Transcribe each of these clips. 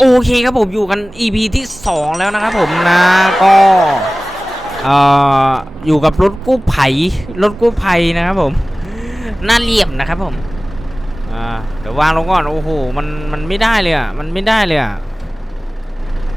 โอเคครับผมอยู่กัน EP ที่ 2 แล้วนะครับผมนะก็เอ่ออยู่กับรถกู้ไผ่รถกู้ภัยนะครับผมหน้าเหลี่ยมนะครับผมอ่าเดี๋ยววางลงก่อนโอ้โหมันมันไม่ได้เลยอะมันไม่ได้เลยอะ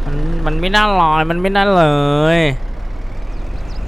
มันมันไม่น่าลอยมันไม่น่าเลย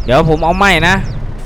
เดี๋ยวผมเอาใหม่นะ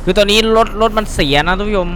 คือตอนนี้รถรถมันเสียนะทุกผู้ชม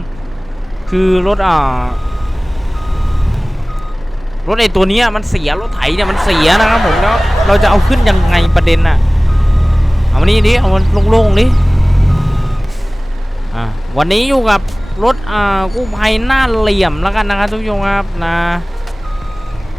คือรถอ่า รถไอตัวนี้มันเสียรถไถเนี่ยมันเสียนะครับผมแล้วเราจะเอาขึ้นยังไงประเด็นน่ะเอามานี่ดิเอามันโล่งๆดิอ่าวันนี้อยู่กับรถอ่ากู้ภัยหน้าเหลี่ยมแล้วกันนะครับทุกผู้ชมครับนะ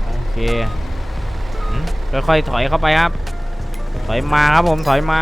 โอเคค่อยๆถอยเข้าไปครับ ถอยมาครับผมถอยมา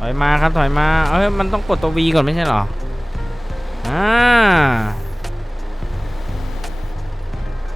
ถอยมาครับถอยมาเอ้ยมันต้องกดตัว V ก่อนไม่ใช่หรออ่า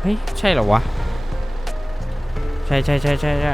ฮ้ย ใช่เหรอวะ ใช่ใช่ใช่ใช่ใช่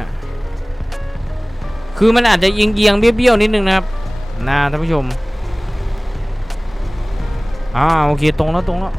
คือมันอาจจะเอียงเอียงๆเบี้ยวๆนิดนึงนะครับนะท่านผู้ชมอ่าโอเคตรงแล้วตรงแล้ว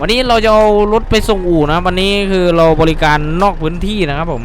วันนี้เราจะเอารถไปส่งอู่นะวันนี้คือเราบริการนอกพื้นที่นะครับผม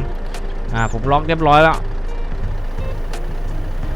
อ่าผมล็อกเรียบร้อยแล้ว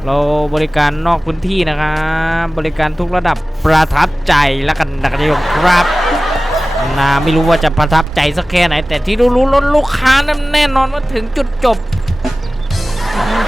เราบริการนอกพื้นที่นะครับบริการทุกระดับประทับใจแล้วกันนะครับท่านผู้ชมครับ นะไม่รู้ว่าจะประทับใจสักแค่ไหน แต่ที่รู้ๆรถลูกค้านั้นแน่นอนว่าถึงจุดจบ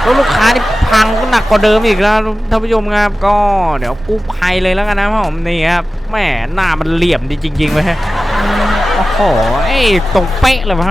รถลูกค้านี่พังก็หนักกว่าเดิมอีกแล้วท่านผู้ชมครับก็เดี๋ยวกู้ภัยเลยแล้วกันนะผมนี่ครับแหมหน้ามันเหลี่ยมดีจริงๆเว้ยโอ้โหตรงเป๊ะเลยวะ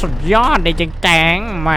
สุดยอดเลยจริงแจงแหม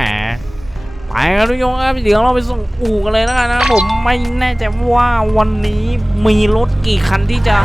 ไปครับทุกคนครับเดี๋ยวเราไปส่งอู่กันเลยแล้วกันนะผมไม่แน่ใจว่าวันนี้มีรถกี่คันที่จะ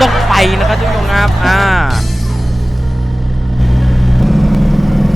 ต้องไปนะครับทุกคนครับอ่า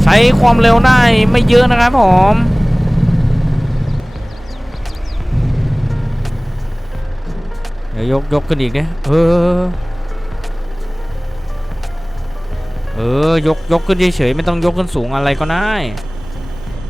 ใช้ความเร็วได้ไม่เยอะนะครับผมเดี๋ยวยกยกขึ้นอีกเนี่ยเออ เออยกยกขึ้นเฉยๆไม่ต้องยกขึ้นสูงอะไรก็ได้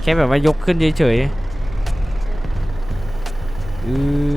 แค่แบบว่ายกขึ้นเฉยๆอือ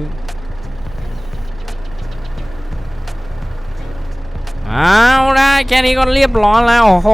เอาละแค่นี้ก็เรียบร้อยแล้ว โอ้โห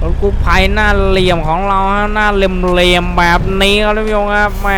รถกู้ภัยหน้าเหลี่ยมของเราหน้าเหลี่ยมแบบนี้ครับท่านผู้ชมครับแหม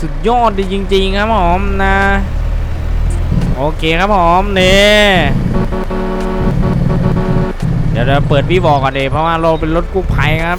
สุดยอดดีจริง ๆ ครับผมนะ โอเคครับผมนี่ เดี๋ยวเราเปิดพี่บอก่อนเดเพราะว่าเราเป็นรถกู้ภัยครับ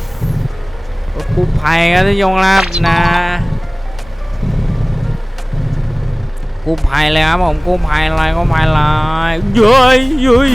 รถกู้ภัยครับท่านผู้ชมครับนะกู้ภัยเลยครับผมกู้ภัยอะไรกู้ภัยอะไรเย้ยเย้ย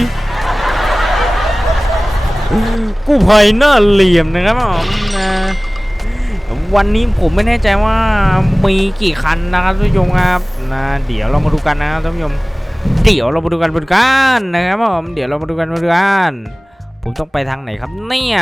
กู้ภัยหน้าเหลี่ยมนะครับผมนะวันนี้ผมไม่แน่ใจว่ามีกี่คันนะครับท่านผู้ชมครับนะเดี๋ยวเรามาดูกันนะครับท่านผู้ชมเดี๋ยวเรามาดูกันบนกันนะครับผมเดี๋ยวเรามาดูกันบนกัน ผมต้องไปทางไหนครับเนี่ย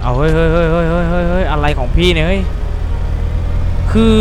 เอาเฮ้ยเฮ้ยเฮ้ยเฮ้ยเฮ้ยเฮ้ยอะไรของพี่เนี่ยเฮ้ยคือ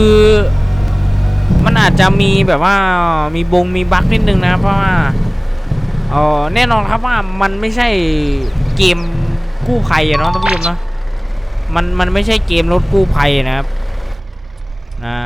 มันอาจจะมีแบบว่ามีบงมีบั๊กนิดนึงนะเพราะว่าเออแน่นอนครับว่ามันไม่ใช่เกมกู้ภัยเนาะท่านผู้ชมเนาะมันมันไม่ใช่เกมรถกู้ภัยนะครับนะ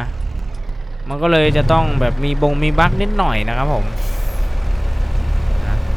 มันก็เลยจะต้องแบบมีบงมีบั๊กนิดหน่อยนะครับผม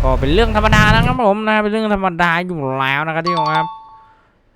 ก็เป็นเรื่องธรรมดานะครับผมนะเป็นเรื่องธรรมดาอยู่แล้วนะครับที่ผมครับ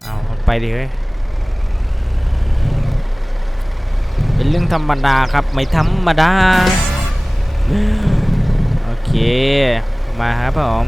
เอาไปดิเฮ้ยเป็นเรื่องธรรมดาครับไม่ธรรมดาโอเคมาครับผม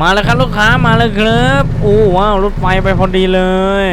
มาแล้วครับลูกค้ามาเลยครับโอ้ว้าวรถไฟไปพอดีเลย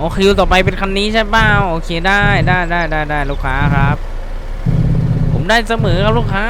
โอคิวต่อไปเป็นคันนี้ใช่เปล่าโอเคได้ได้ได้ได้ได้ลูกค้าครับ ผมได้เสมอครับลูกค้า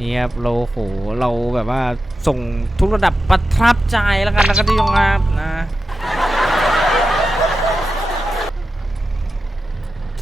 นี่ครับเราโหเราแบบว่าส่งทุกระดับประทับใจแล้วกันนะครับที่ยงครับนะ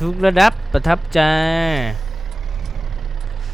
ทุกระดับประทับใจ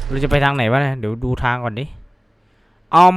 เราจะไปทางไหนวะเนี่ยเดี๋ยวดูทางก่อนดิอ้อ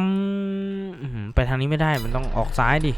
หือไปทางนี้ไม่ได้มันต้องออกซ้ายดิ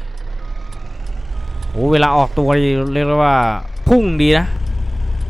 อ้เวลาออกตัวเรียกว่าพุ่งดีนะ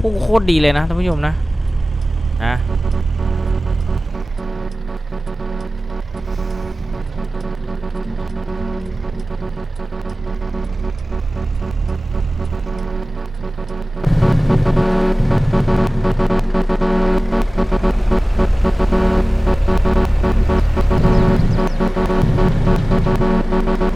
พุ่งโคตรดีเลยนะท่านผู้ชมนะนะ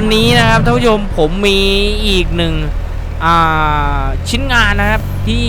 วันนี้นะครับท่านผู้ชมผมมีอีกหนึ่งชิ้นงานนะครับที่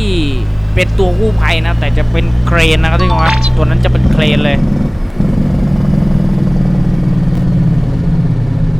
เป็นตัวกู้ภัยนะ แต่จะเป็นเครนนะครับท่านผู้ชมครับตัวนั้นจะเป็นเครนเลย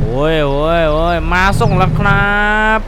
โอ้ยโอ้ยโอ้ยมาส่งแล้วครับ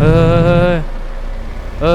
เอออ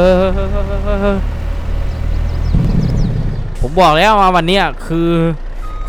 ผม บอกแล้วว่าวันนี้คือ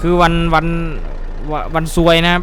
คือวันวันวันซวยนะครับ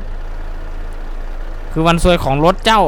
คือวันซวยของรถเจ้า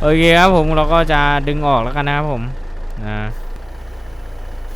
โอเคครับผมเราก็จะดึงออกแล้วกันนะครับผมนะ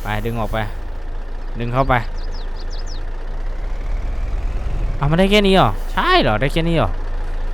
ไปดึงออกไป ดึงเข้าไปเอามาได้แค่นี้เหรอใช่เหรอได้แค่นี้เหรอ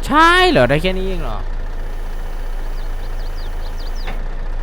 ใช่เหรอได้แค่นี้เองเหรอ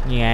นี่ไง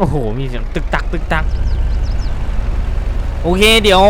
โอ้โห มีเสียงตึกตักตึกตัก โอเค เดี๋ยว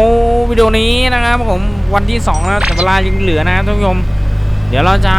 วิดีโอนี้นะครับผมวันที่2แล้วแต่เวลายังเหลือนะครับท่านผู้ชม เดี๋ยวเราจะ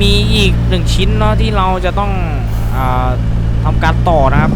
มีอีกหนึ่งชิ้นเนาะที่เราจะต้องอทำการต่อนะครับ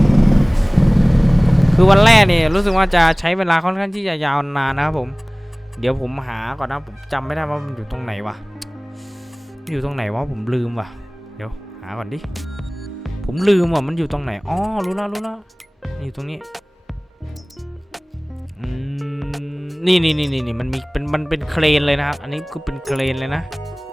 คือวันแรกเนี่ยรู้สึกว่าจะใช้เวลาค่อนข้างที่จะยาวนานนะครับผม เดี๋ยวผมหาก่อนนะผมจำไม่ได้ว่ามันอยู่ตรงไหนวะอยู่ตรงไหนวะผมลืมว่ะ เดี๋ยวหาก่อนดิ ผมลืมว่ามันอยู่ตรงไหนอ๋อรู้แล้วรู้แล้วอยู่ตรงนี้อืมนี่นี่นี่นี่นี่มันมีเป็นมันเป็นเครนเลยนะครับ อันนี้คือเป็นเครนเลยนะ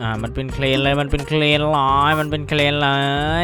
อ่ามันเป็นเครนเลยมันเป็นเครนลอยมันเป็นเครนเล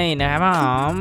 ยนะครับผม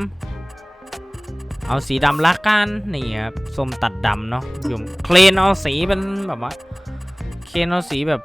เอาสีดำละกันนี่ครับส้มตัดดำเนาะอยู่เครนเอาสีเป็นแบบว่าเครนเอาสีแบบ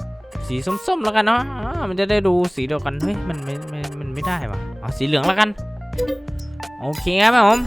สีส้มๆแล้วกันเนาะมันจะได้ดูสีเดียวกัน เฮ้ย มันไม่ไม่มันไม่ได้วะเอาสีเหลืองแล้วกัน โอเคครับผม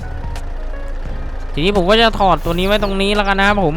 ทีนี้ผมก็จะถอดตัวนี้ไว้ตรงนี้แล้วกันนะครับผม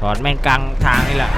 ถอดแม่งกลางทางนี่แหละ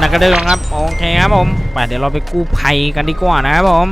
นักกระเดิงครับ โอเคครับผม ไปเดี๋ยวเราไปกู้ภัยกันดีกว่านะครับผม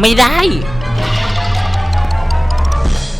ไม่ได้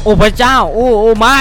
โอ้พระเจ้า โอ้โอ้ไม่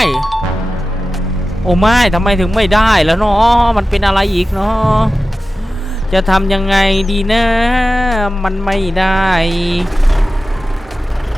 โอ้ไม่ทำไมถึงไม่ได้แล้วเนาะมันเป็นอะไรอีกเนาะจะทำยังไงดีนะ มันไม่ได้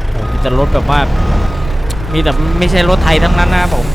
โอ้มีแต่รถแบบว่า มีแต่ไม่ใช่รถไทยทั้งนั้นนะผม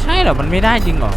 ใช่เหรอ มันไม่ได้จริงเหรอ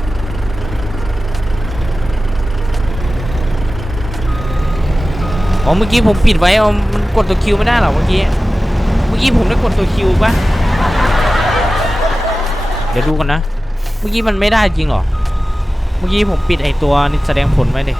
อ๋อเมื่อกี้ผมปิดไว้เอามันกดตัวคิวไม่ได้เหรอเมื่อกี้ เมื่อกี้ผมได้กดตัวคิวปะเดี๋ยวดูกันนะ เมื่อกี้มันไม่ได้จริงหรอ เมื่อกี้ผมปิดไอตัวนี่แสดงผลไว้เดิ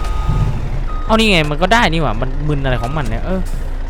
เอานี่ไงมันก็ได้นี่หว่า มันมึนอะไรของมันเนี่ย เออ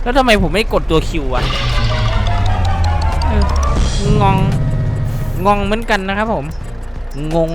แล้วทำไมผมไม่กดตัวคิววะงง งงเหมือนกันนะครับผม งง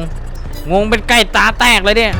งงเป็นไก่ตาแตกเลยเนี่ย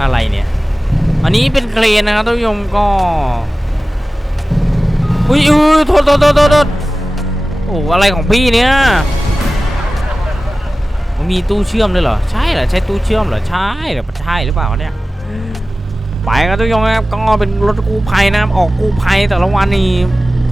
อะไรเนี่ย อันนี้เป็นเครนนะครับท่านผู้ชมก็ อุ้ยอุ้ยโทษโทษโทษโทษโทษโอ้อะไรของพี่เนี่ยมันมีตู้เชื่อมด้วยเหรอ ใช่เหรอ ใช่ตู้เชื่อมเหรอ ใช่เหรอใช่หรือเปล่าเนี่ย ไปครับท่านผู้ชมครับก็เป็นรถกู้ภัยนะครับ ออกกู้ภัยแต่ละวันนี่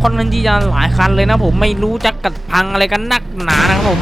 ค่อนข้างที่จะหลายคันเลยนะผมไม่รู้จักกัดพังอะไรกันนักหนานะครับผม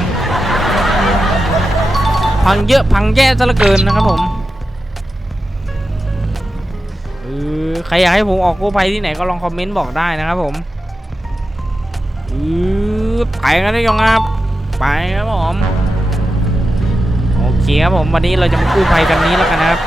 พังเยอะพังแย่ซะเหลือเกินนะครับผม ครอยากให้ผมออกกู้ภัยที่ไหนก็ลองคอมเมนต์บอกได้นะครับผมเออไปกันได้ยังครับไปครับผมโอเคครับผมวันนี้เราจะมากู้ภัยกันนี้แล้วกันนะครับ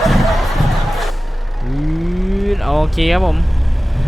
อือโอเคครับผม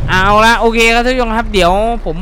เอาละโอเคครับท่านผู้ชมครับ เดี๋ยวผม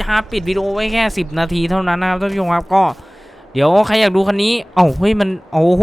จะปิดวิดีโอไว้แค่ 10 นาทีเท่านั้นนะครับท่านผู้ชมครับก็ เดี๋ยวใครอยากดูคันนี้เอ้าเฮ้ยมันโอ้โห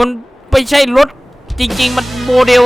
มันไม่ใช่รถจริง ๆ มันโมเดล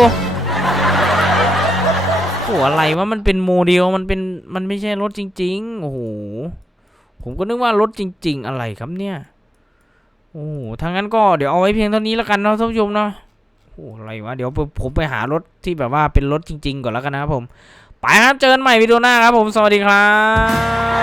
อะไรว่ามันเป็นโมเดลมันเป็นมันไม่ใช่รถจริง ๆ โอ้โหผมก็นึกว่ารถจริง ๆ อะไรครับเนี่ยโอ้โหทางนั้นก็เดี๋ยวเอาไว้เพียงเท่านี้แล้วกันนะท่านผู้ชมเนาะโอ้อะไรวะเดี๋ยวผมไปหารถที่แบบว่าเป็นรถจริง ๆ ก่อนแล้วกันนะครับผม ไปครับเจอกันใหม่วิดีโอหน้าครับผมสวัสดีครั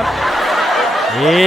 บเย้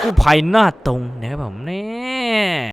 กู้ภัยหน้าตรงนะครับผมเนี่ย